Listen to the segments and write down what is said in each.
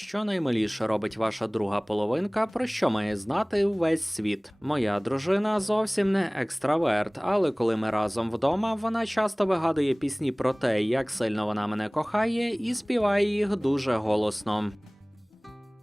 що наймиліше робить ваша друга половинка, про що має знати увесь світ. Моя дружина зовсім не екстраверт, але коли ми разом вдома, вона часто вигадує пісні про те, як сильно вона мене кохає, і співає їх дуже голосно.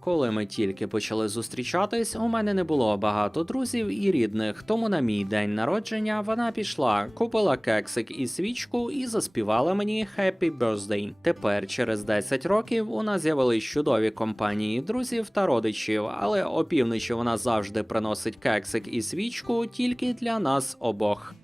Коли ми тільки почали зустрічатись, у мене не було багато друзів і рідних, тому на мій день народження вона пішла, купила кексик і свічку і заспівала мені Happy Birthday. Тепер, через 10 років, у нас з'явились чудові компанії друзів та родичів, але опівночі вона завжди приносить кексик і свічку тільки для нас обох.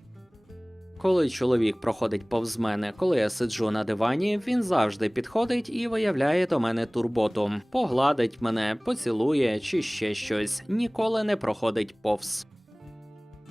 Коли чоловік проходить повз мене, коли я сиджу на дивані, він завжди підходить і виявляє до мене турботу, погладить мене, поцілує чи ще щось, ніколи не проходить повз.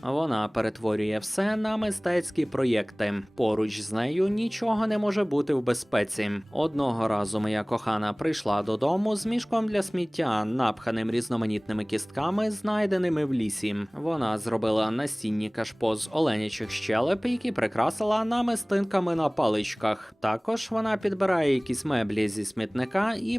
Вона перетворює все на мистецькі проєкти. Поруч з нею нічого не може бути в безпеці. Одного разу моя кохана прийшла додому з мішком для сміття, напханим різноманітними кістками, знайденими в лісі. Вона зробила настінні кашпо з оленячих щелеп, які прикрасила намистинками на паличках. Також вона підбирає якісь меблі зі смітника і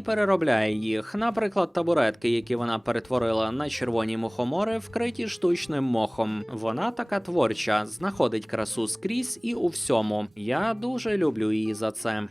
переробляє їх, наприклад, табуретки, які вона перетворила на червоні мухомори, вкриті штучним мохом. Вона така творча, знаходить красу скрізь і у всьому. Я дуже люблю її за це.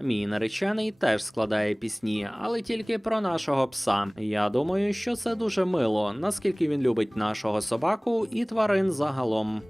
Мій наречений теж складає пісні, але тільки про нашого пса. Я думаю, що це дуже мило, наскільки він любить нашого собаку і тварин загалом.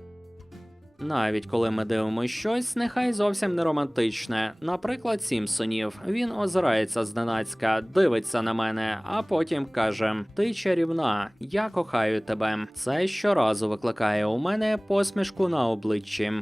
Навіть коли ми дивимося щось, нехай зовсім не романтичне. Наприклад, Сімпсонів. Він озирається зненацька, дивиться на мене, а потім каже: Ти чарівна, я кохаю тебе. Це щоразу викликає у мене посмішку на обличчі.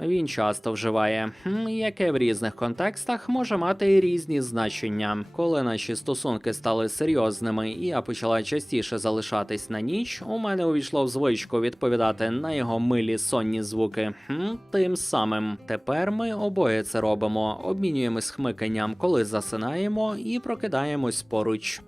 Він часто вживає, яке в різних контекстах може мати різні значення. Коли наші стосунки стали серйозними, і я почала частіше залишатись на ніч, у мене увійшло в звичку відповідати на його милі сонні звуки. «Хм, тим самим. Тепер ми обоє це робимо, обмінюємось хмиканням, коли засинаємо, і прокидаємось поруч.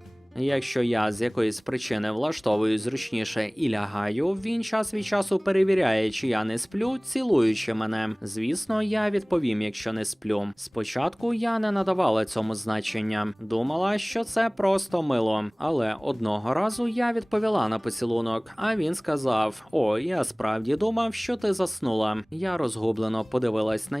Якщо я з якоїсь причини влаштовую зручніше і лягаю, він час від часу перевіряє, чи я не сплю, цілуючи мене. Звісно, я відповім, якщо не сплю. Спочатку я не надавала цьому значення, думала, що це просто мило. Але одного разу я відповіла на поцілунок, а він сказав: О, я справді думав, що ти заснула. Я розгублено подивилась на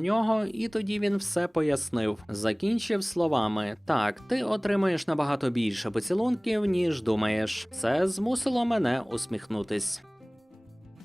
нього, і тоді він все пояснив. Закінчив словами: Так, ти отримаєш набагато більше поцілунків, ніж думаєш. Це змусило мене усміхнутись.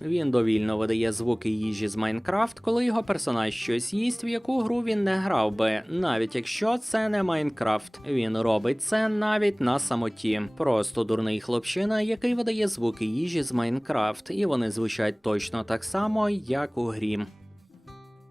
Він довільно видає звуки їжі з Майнкрафт, коли його персонаж щось їсть, в яку гру він не грав би, навіть якщо це не Майнкрафт. Він робить це навіть на самоті. Просто дурний хлопчина, який видає звуки їжі з Майнкрафт, і вони звучать точно так само, як у грі.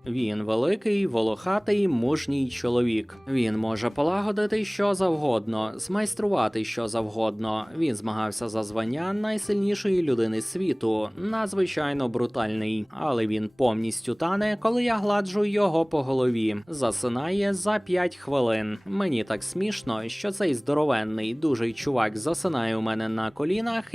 Він великий, волохатий, мужній чоловік. Він може полагодити що завгодно, змайструвати що завгодно. Він змагався за звання найсильнішої людини світу, надзвичайно брутальний, але він повністю тане, коли я гладжу його по голові. Засинає за 5 хвилин. Мені так смішно, що цей здоровенний, дужий чувак засинає у мене на колінах,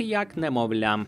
як немовля.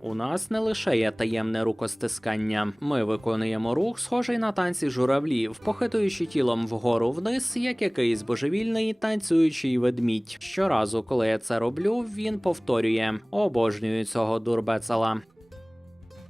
У нас не лише є таємне рукостискання. Ми виконуємо рух, схожий на танці журавлів, похитуючи тілом вгору вниз, як якийсь божевільний танцюючий ведмідь. Щоразу, коли я це роблю, він повторює: обожнюю цього дурбецела.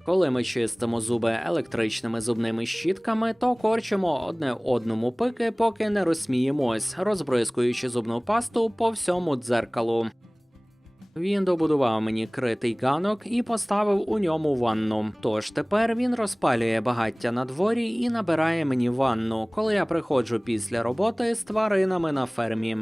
Коли ми чистимо зуби електричними зубними щітками, то корчимо одне одному пики, поки не розсміємось, розбризкуючи зубну пасту по всьому дзеркалу. Він добудував мені критий ганок і поставив у ньому ванну. Тож тепер він розпалює багаття на дворі і набирає мені ванну, коли я приходжу після роботи з тваринами на фермі.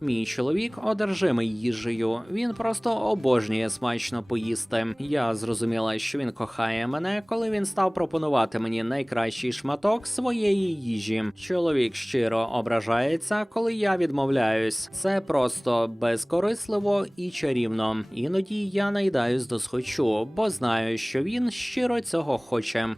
Мій чоловік одержимий їжею. Він просто обожнює смачно поїсти. Я зрозуміла, що він кохає мене, коли він став пропонувати мені найкращий шматок своєї їжі. Чоловік щиро ображається, коли я відмовляюсь. Це просто безкорисливо і чарівно. Іноді я наїдаюсь до схочу, бо знаю, що він щиро цього хоче.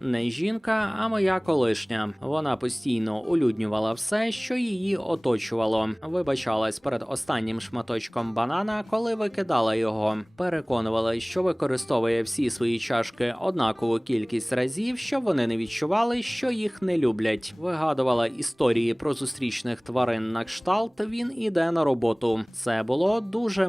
Не жінка, а моя колишня. Вона постійно улюднювала все, що її оточувало. Вибачалась перед останнім шматочком банана, коли викидала його. Переконувала, що використовує всі свої чашки однакову кількість разів, щоб вони не відчували, що їх не люблять. Вигадувала історії про зустрічних тварин на кшталт. Він іде на роботу. Це було дуже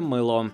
мило.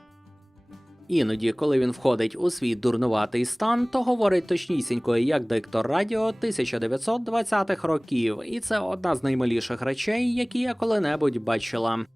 Іноді, коли він входить у свій дурнуватий стан, то говорить точнісінько, як диктор радіо 1920-х років, і це одна з наймиліших речей, які я коли-небудь бачила.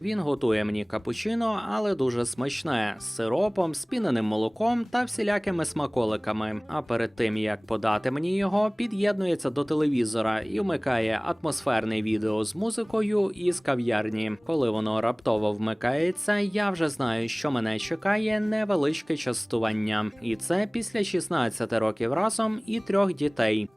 Він готує мені капучино, але дуже смачне з сиропом, спіненим молоком та всілякими смаколиками. А перед тим як подати мені його, під'єднується до телевізора і вмикає атмосферне відео з музикою із кав'ярні. Коли воно раптово вмикається, я вже знаю, що мене чекає невеличке частування. І це після 16 років разом і трьох дітей.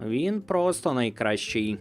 Він просто найкращий.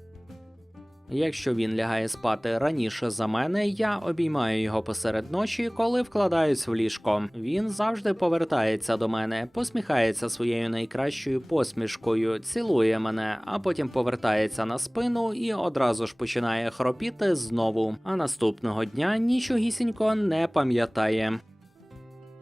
Якщо він лягає спати раніше за мене, я обіймаю його посеред ночі, коли вкладаюсь в ліжко. Він завжди повертається до мене, посміхається своєю найкращою посмішкою, цілує мене, а потім повертається на спину і одразу ж починає хропіти знову. А наступного дня нічогісінько не пам'ятає.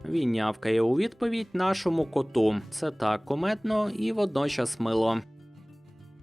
Він нявкає у відповідь нашому коту. Це так кумедно і водночас мило.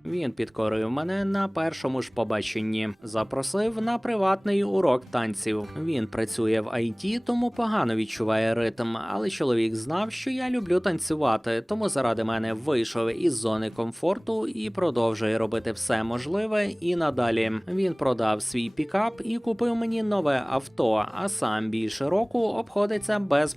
Він підкорив мене на першому ж побаченні, запросив на приватний урок танців. Він працює в IT, тому погано відчуває ритм, але чоловік знав, що я люблю танцювати, тому заради мене вийшов із зони комфорту і продовжує робити все можливе і надалі. Він продав свій пікап і купив мені нове авто, а сам більше року обходиться без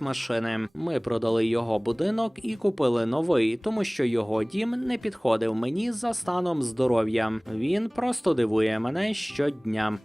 машини. Ми продали його будинок і купили новий, тому що його дім не підходив мені за станом здоров'я. Він просто дивує мене щодня.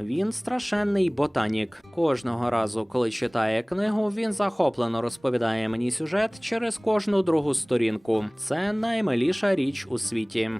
Він страшенний ботанік. Кожного разу, коли читає книгу, він захоплено розповідає мені сюжет через кожну другу сторінку. Це наймиліша річ у світі.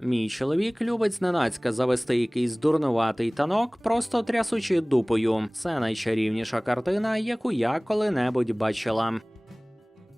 Мій чоловік любить зненацька завести якийсь дурнуватий танок, просто трясучи дупою. Це найчарівніша картина, яку я коли-небудь бачила.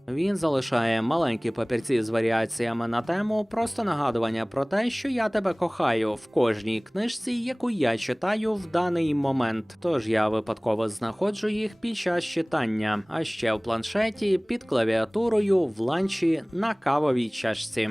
Він залишає маленькі папірці з варіаціями на тему, просто нагадування про те, що я тебе кохаю в кожній книжці, яку я читаю в даний момент. Тож я випадково знаходжу їх під час читання, а ще в планшеті, під клавіатурою, в ланчі, на кавовій чашці.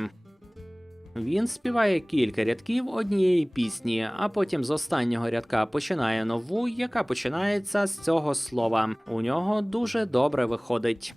Він співає кілька рядків однієї пісні, а потім з останнього рядка починає нову, яка починається з цього слова. У нього дуже добре виходить.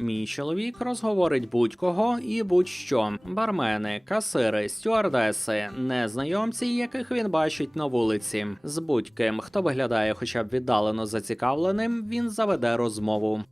Мій чоловік розговорить будь-кого і будь-що: бармени, касири, стюардеси, незнайомці, яких він бачить на вулиці. З будь-ким, хто виглядає хоча б віддалено зацікавленим, він заведе розмову.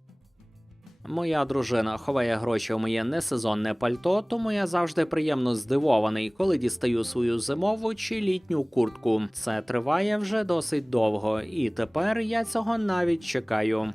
Моя дружина ховає гроші у моє несезонне пальто, тому я завжди приємно здивований, коли дістаю свою зимову чи літню куртку. Це триває вже досить довго, і тепер я цього навіть чекаю.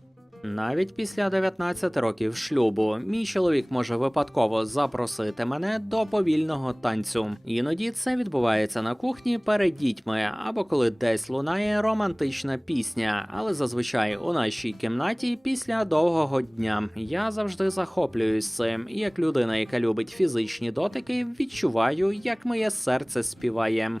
Навіть після 19 років шлюбу мій чоловік може випадково запросити мене до повільного танцю. Іноді це відбувається на кухні перед дітьми або коли десь лунає романтична пісня. Але зазвичай у нашій кімнаті після довгого дня я завжди захоплююсь цим, і як людина, яка любить фізичні дотики, відчуваю, як моє серце співає.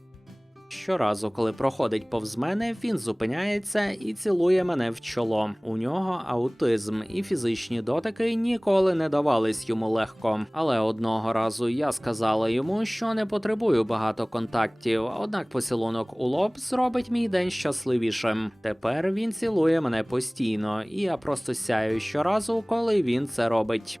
Щоразу, коли проходить повз мене, він зупиняється і цілує мене в чоло. У нього аутизм, і фізичні дотики ніколи не давались йому легко. Але одного разу я сказала йому, що не потребую багато контактів, однак поцілунок у лоб зробить мій день щасливішим. Тепер він цілує мене постійно, і я просто сяю щоразу, коли він це робить.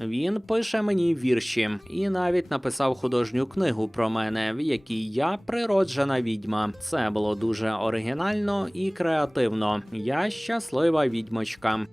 Він пише мені вірші і навіть написав художню книгу про мене, в якій я природжена відьма. Це було дуже оригінально і креативно. Я щаслива відьмочка.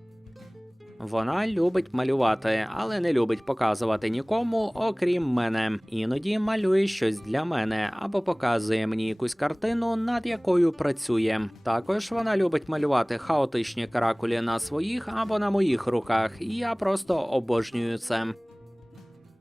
Вона любить малювати, але не любить показувати нікому, окрім мене. Іноді малює щось для мене або показує мені якусь картину, над якою працює. Також вона любить малювати хаотичні каракулі на своїх або на моїх руках, і я просто обожнюю це.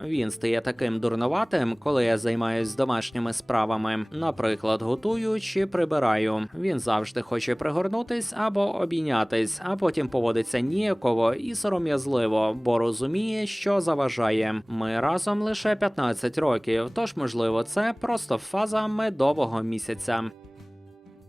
Він стає таким дурнуватим, коли я займаюсь домашніми справами, наприклад, готую чи прибираю. Він завжди хоче пригорнутись або обійнятись, а потім поводиться ніяково і сором'язливо, бо розуміє, що заважає. Ми разом лише 15 років, тож можливо, це просто фаза медового місяця.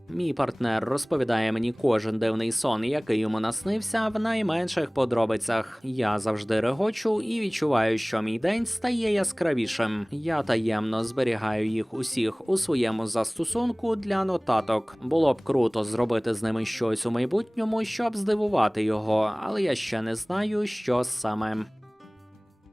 Мій партнер розповідає мені кожен дивний сон, який йому наснився в найменших подробицях. Я завжди регочу і відчуваю, що мій день стає яскравішим. Я таємно зберігаю їх усіх у своєму застосунку для нотаток. Було б круто зробити з ними щось у майбутньому, щоб здивувати його, але я ще не знаю, що саме.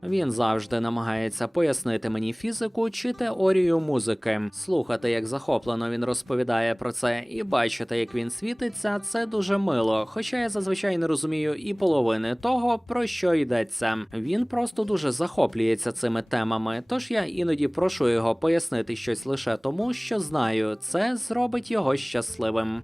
Він завжди намагається пояснити мені фізику чи теорію музики. Слухати, як захоплено він розповідає про це, і бачити, як він світиться, це дуже мило. Хоча я зазвичай не розумію і половини того, про що йдеться. Він просто дуже захоплюється цими темами, тож я іноді прошу його пояснити щось лише тому, що знаю, це зробить його щасливим.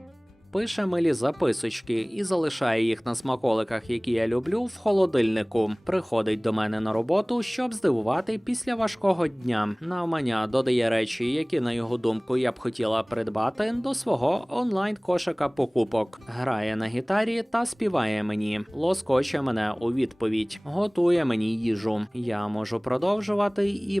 Пише милі записочки і залишає їх на смаколиках, які я люблю, в холодильнику. Приходить до мене на роботу, щоб здивувати після важкого дня. Навмання додає речі, які на його думку я б хотіла придбати до свого онлайн кошика покупок. Грає на гітарі та співає мені, лоскоче мене у відповідь, готує мені їжу. Я можу продовжувати і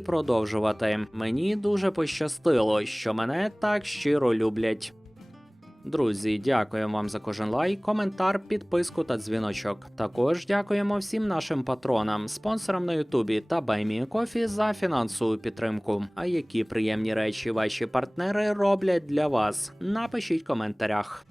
продовжувати. Мені дуже пощастило, що мене так щиро люблять. Друзі, дякуємо вам за кожен лайк, коментар, підписку та дзвіночок. Також дякуємо всім нашим патронам, спонсорам на Ютубі та Баймікофі за фінансову підтримку. А які приємні речі ваші партнери роблять для вас? Напишіть в коментарях.